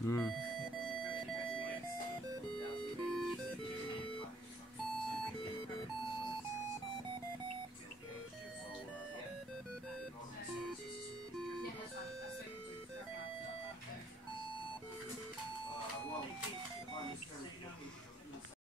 嗯。